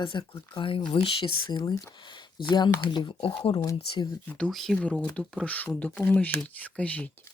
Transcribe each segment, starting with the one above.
Та закликаю вищі сили, янголів, охоронців, духів роду, прошу, допоможіть, скажіть,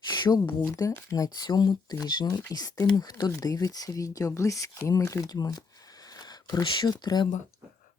що буде на цьому тижні із тими, хто дивиться відео, близькими людьми, про що треба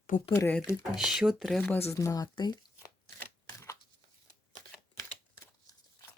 попередити, що треба знати.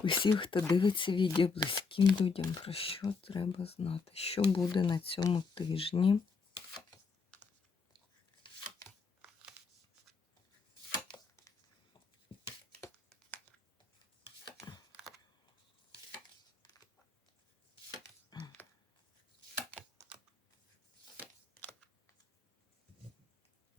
Усіх, хто дивиться відео близьким людям, про що треба знати, що буде на цьому тижні.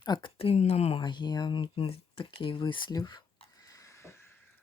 Активна магія, такий вислів.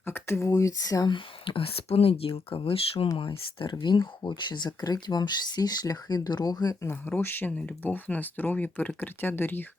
Активується е, з понеділка, вийшов майстер. Він хоче закрити вам всі шляхи дороги на гроші, на любов, на здоров'я, перекриття доріг.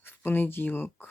В понеділок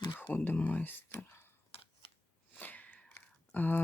виходить майстер.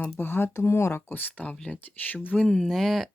Багато мороку ставлять, щоб ви не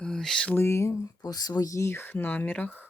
е, йшли по своїх намірах,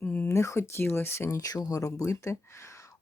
не хотілося нічого робити.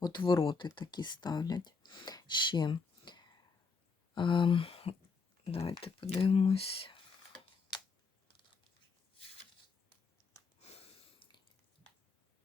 От вороти такі ставлять. Ще. А, давайте подивимось.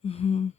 Угу.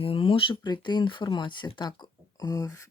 Може прийти інформація. Так, е, в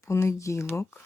понеділок.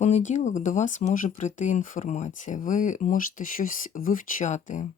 Понеділок до вас може прийти інформація. Ви можете щось вивчати,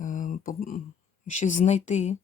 е, щось знайти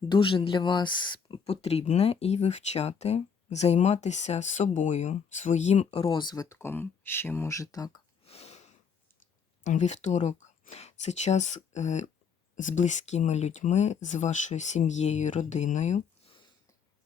дуже для вас потрібне і вивчати, займатися собою, своїм розвитком, ще може так. Вівторок це час е, з близькими людьми, з вашою сім'єю, родиною.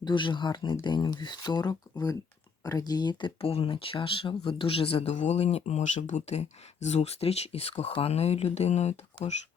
Дуже гарний день у вівторок. Ви радієте, повна чаша, ви дуже задоволені. Може бути зустріч із коханою людиною також.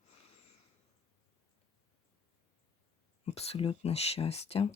Абсолютно щастя.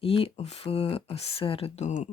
І в середу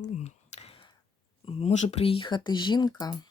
може приїхати жінка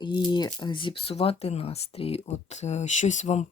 і зіпсувати настрій. От е, щось вам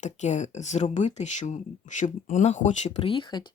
таке зробити, щоб, щоб вона хоче приїхати,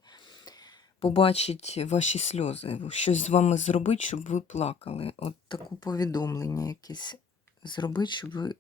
побачить ваші сльози, щось з вами зробити, щоб ви плакали. От таке повідомлення якесь зробити, щоб ви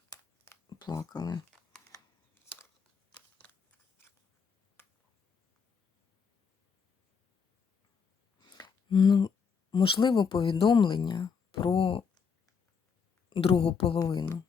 плакали. Ну, можливо, повідомлення про другу половину,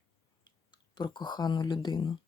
про кохану людину.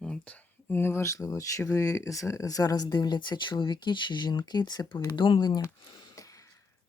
От. Неважливо, чи ви зараз дивляться чоловіки чи жінки, це повідомлення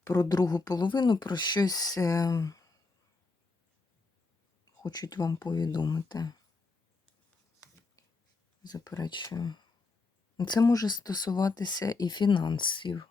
про другу половину, про щось е, хочуть вам повідомити. Заперечую. Це може стосуватися і фінансів.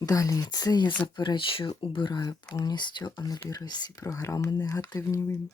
Далі, це я заперечую, убираю повністю, анулюю всі програми негативні.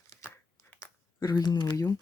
Руйную.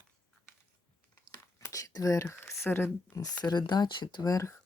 Четверг, серед, середа, четверг.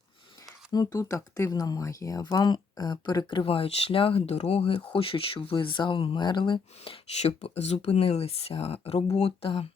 Ну тут активна магія. Вам е, перекривають шлях, дороги, хочуть, щоб ви завмерли, щоб зупинилася робота.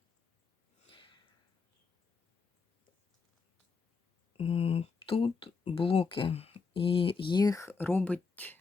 Тут блоки, і їх робить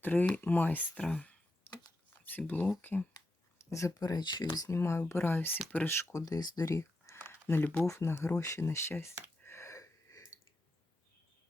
три майстра. Ці блоки. Заперечую, знімаю, обираю всі перешкоди з доріг на любов, на гроші, на щастя.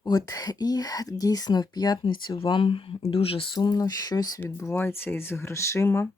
От, і дійсно в п'ятницю вам дуже сумно, щось відбувається із грошима.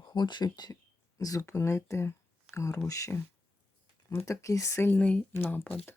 Хочуть зупинити гроші. Ось такий сильний напад.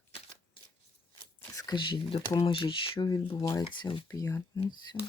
Скажіть, допоможіть, що відбувається у п'ятницю?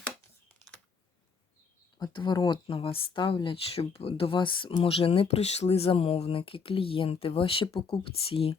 Отворот на вас ставлять, щоб до вас, може, не прийшли замовники, клієнти, ваші покупці,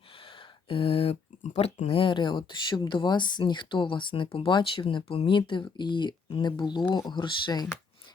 е, партнери, от щоб до вас ніхто вас не побачив, не помітив і не було грошей,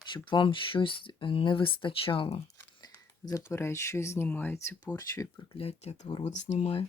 щоб вам щось не вистачало. Заперечую, знімаю цю порчу і прокляття, отворот знімає.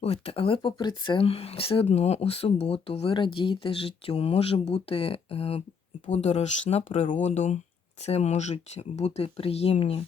От, але попри це, все одно у суботу ви радієте життю. Може бути е, подорож на природу, це можуть бути приємні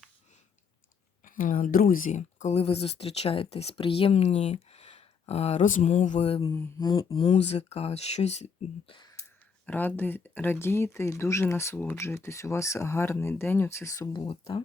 е, друзі, коли ви зустрічаєтесь, приємні е, розмови, музика, щось ради, радієте і дуже насолоджуєтесь. У вас гарний день, оце субота.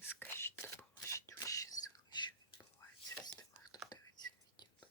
Скажіть, допоможіть ваші сили, що відбувається з тими, хто дивиться відео.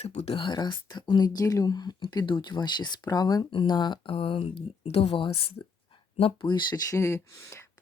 Все буде гаразд. У неділю підуть ваші справи на, е, до вас, напише, чи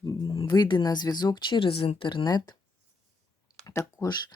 вийде на зв'язок через інтернет. Також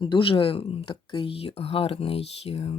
дуже такий гарний е,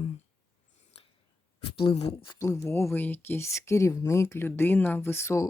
впливу, впливовий якийсь керівник, людина,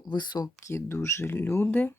високі дуже люди,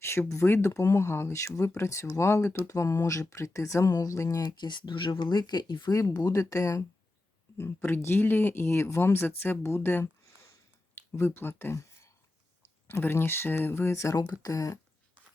щоб ви допомагали, щоб ви працювали. Тут вам може прийти замовлення якесь дуже велике, і ви будете при ділі, і вам за це буде виплати. Верніше, ви заробите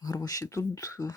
гроші. Тут е,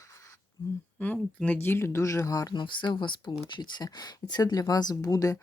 ну, в неділю дуже гарно, все у вас вийде. І це для вас буде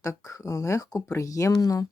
так легко, приємно.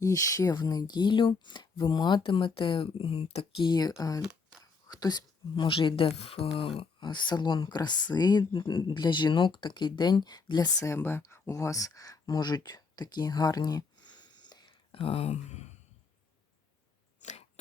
І ще в неділю ви матимете такі, е, хтось може йде в е, салон краси для жінок такий день для себе. У вас можуть такі гарні. е,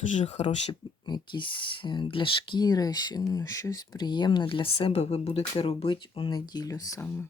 Дуже хороші якісь е, для шкіри, ну, щось приємне для себе ви будете робити у неділю саме.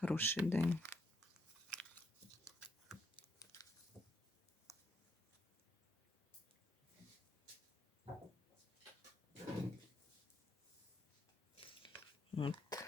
Хороший день. От.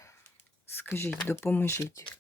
Скажіть, допоможіть.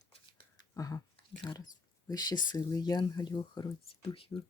Ага, зараз. Вищі сили, янголів, охоронці, духів.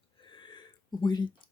Уберіть.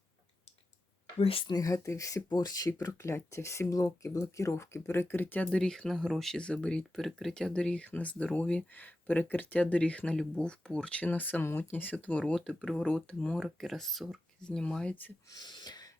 Весь негатив, всі порчі і прокляття, всі блоки, блокіровки, перекриття доріг на гроші заберіть, перекриття доріг на здоров'я, перекриття доріг на любов, порчі, на самотність, отвороти, привороти, мороки, розсорки знімаються.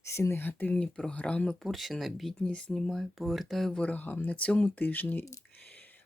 Всі негативні програми, порчі на бідність знімаю, повертаю ворогам. На цьому тижні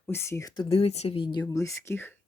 усіх, хто дивиться відео, близьких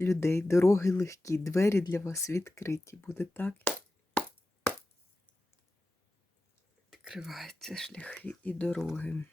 людей, дороги легкі, двері для вас відкриті. Буде так. Відкриваються шляхи і дороги.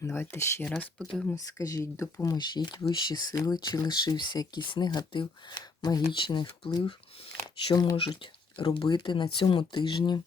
Давайте ще раз подивимось. Скажіть, допоможіть вищі сили, чи лишився якийсь негатив, магічний вплив, що можуть робити на цьому тижні,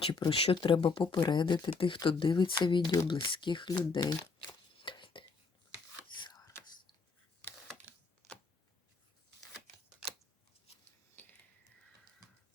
чи про що треба попередити тих, хто дивиться відео близьких людей.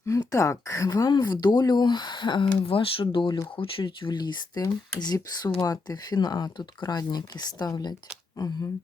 Ну Так, вам в долю, е, вашу долю хочуть влізти, зіпсувати фіна. А, тут крадники ставлять. Угу.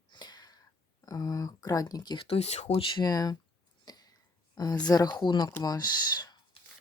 Крадники. Хтось хоче е, за рахунок ваш.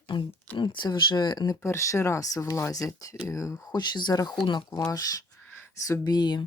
ну, Це вже не перший раз влазять. е, Хоче за рахунок ваш собі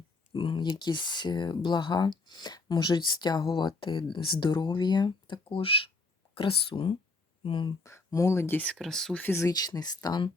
якісь е, блага, можуть стягувати здоров'я також, красу молодість, красу, фізичний стан.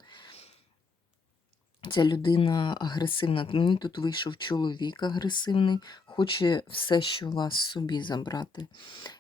Ця людина агресивна. Мені тут вийшов чоловік агресивний, хоче все, що у вас собі забрати.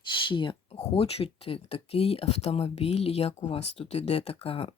Ще хочуть е, такий автомобіль, як у вас. Тут іде така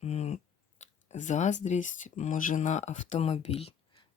заздрість, може, на автомобіль,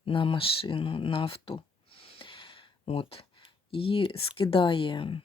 на машину, на авто. От. І скидає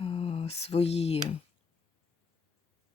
е, свої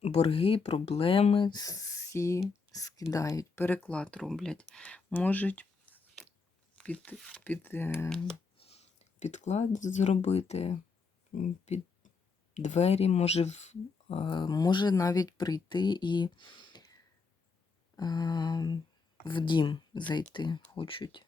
борги, проблеми всі скидають, переклад роблять. Можуть під, під, е, підклад зробити, під, двері, може, е, може навіть прийти і е, в дім зайти хочуть.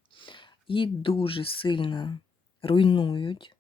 І дуже сильно руйнують.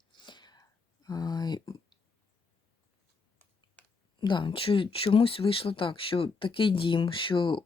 Да, чомусь вийшло так, що такий дім, що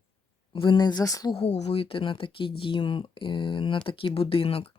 ви не заслуговуєте на такий дім, е, на такий будинок.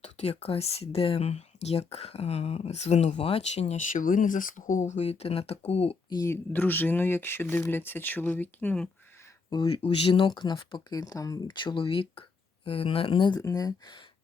Тут якась іде як е, звинувачення, що ви не заслуговуєте на таку і дружину, якщо дивляться чоловіки. Ну, у, жінок навпаки, там чоловік е, не, не,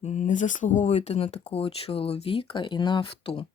не заслуговуєте на такого чоловіка і на авто.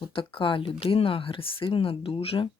Отака людина агресивна, дуже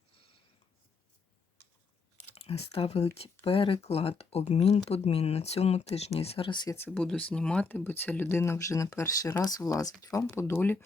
ставить переклад, обмін, подмін на цьому тижні. Зараз я це буду знімати, бо ця людина вже не перший раз влазить. Вам по долі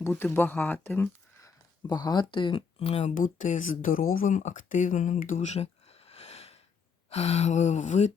бути багатим, багатим, бути здоровим, активним дуже. Ви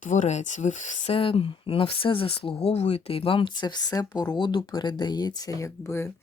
творець, ви все, на все заслуговуєте, і вам це все по роду передається, якби е,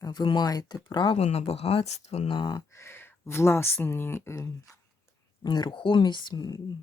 ви маєте право на багатство, на власні е, нерухомість,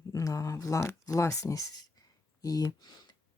на вла- власність. І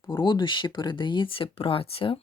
по роду ще передається праця,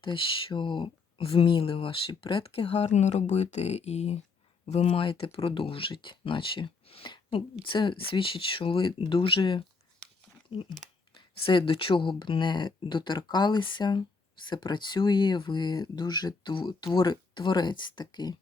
те, що вміли ваші предки гарно робити, і ви маєте продовжити, наче. Ну, це свідчить, що ви дуже все, до чого б не доторкалися, все працює, ви дуже тв- твори- творець такий.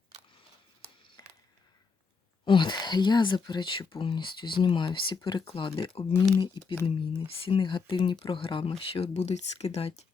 От, я заперечу повністю, знімаю всі переклади, обміни і підміни, всі негативні програми, що будуть скидати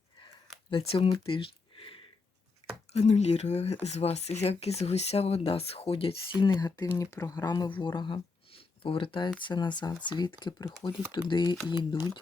на цьому тижні. Анулірую з вас, як із гуся вода, сходять всі негативні програми ворога, повертаються назад, звідки приходять, туди і йдуть.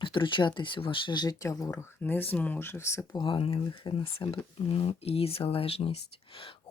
Втручатись у ваше життя ворог не зможе, все погане, лихе на себе, ну і залежність.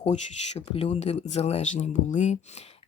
Хочуть, щоб люди залежні були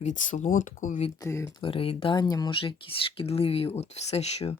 від солодку, від е, переїдання, може, якісь шкідливі, от все, що е,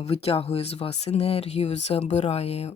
витягує з вас енергію, забирає.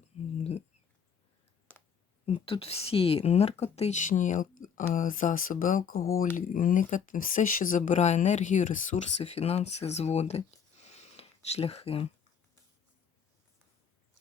Тут всі наркотичні засоби, алкоголь, все, що забирає енергію, ресурси, фінанси, зводить шляхи.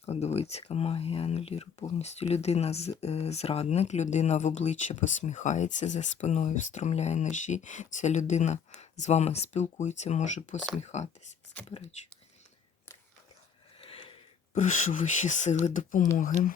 Кладовицька магія ануліру повністю. Людина е, зрадник, людина в обличчя посміхається, за спиною встромляє ножі. Ця людина з вами спілкується, може посміхатися. Заперечую. Прошу вищі сили допомоги.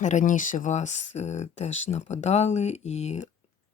Раніше вас е, теж нападали і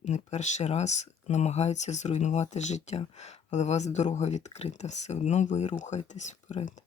не перший раз намагаються зруйнувати життя, але у вас дорога відкрита. Все одно ви рухаєтесь вперед.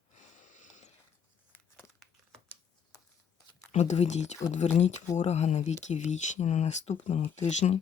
Одведіть, одверніть ворога на віки вічні на наступному тижні.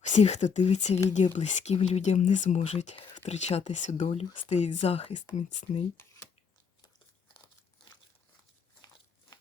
Всі, хто дивиться відео, близьким людям не зможуть втручатись у долю. Стоїть захист міцний.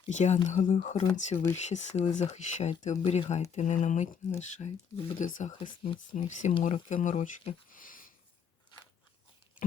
Янголи, охоронці, вищі сили захищайте, оберігайте, не на мить не лишайте. Буде захист міцний. Всі мороки, морочки.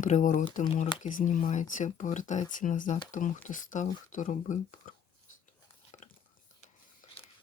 Привороти, мороки знімаються, повертаються назад. Тому хто ставив, хто робив.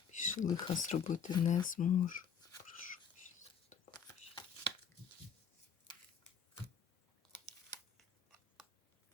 Більше лиха зробити не зможу. Прошу.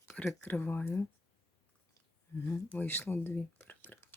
Перекриваю. Угу. Вийшло дві. Перекриваю.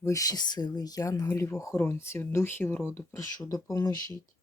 Вищі сили, янголів, охоронців, духів роду, прошу, допоможіть.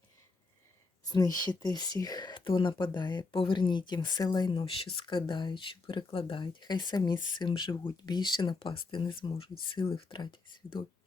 Знищити всіх, хто нападає, поверніть їм все лайно, що складають, що перекладають. Хай самі з цим живуть, більше напасти не зможуть, сили втратять свідомість.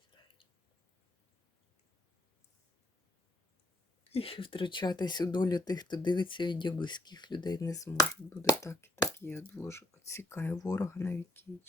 І що втручатись у долю тих, хто дивиться відео близьких людей, не зможуть. Буде так і так. Я одвожу, відсікаю ворога на віки.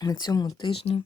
На цьому тижні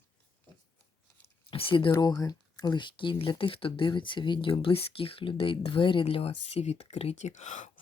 всі дороги легкі, для тих, хто дивиться відео, близьких людей, двері для вас всі відкриті.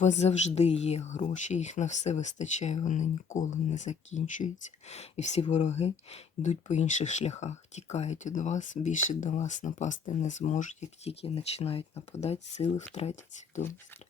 У вас завжди є гроші, їх на все вистачає, вони ніколи не закінчуються. І всі вороги йдуть по інших шляхах, тікають від вас, більше до вас напасти не зможуть, як тільки починають нападати, сили втратять свідомість.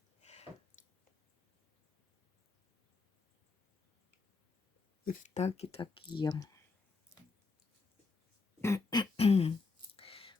Ось так і так є.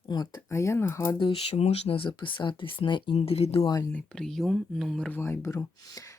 От, а я нагадую, що можна записатись на індивідуальний прийом, номер вайберу,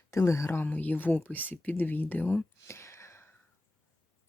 телеграму є в описі під відео.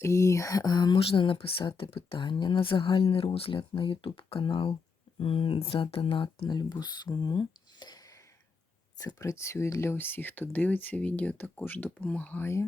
І е, можна написати питання на загальний розгляд на YouTube канал за донат на любу суму. Це працює для усіх, хто дивиться відео, також допомагає.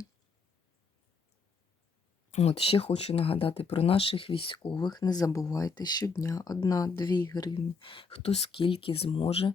От ще хочу нагадати про наших військових. Не забувайте щодня одна-дві гривні, хто скільки зможе.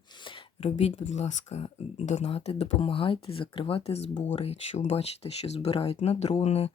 Робіть, будь ласка, донати, допомагайте закривати збори. Якщо ви бачите, що збирають на дрони,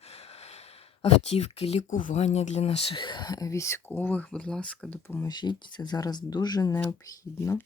автівки, лікування для наших військових, будь ласка, допоможіть. Це зараз дуже необхідно.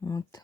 От.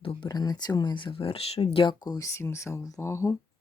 Добре, на цьому я завершую. Дякую всім за увагу.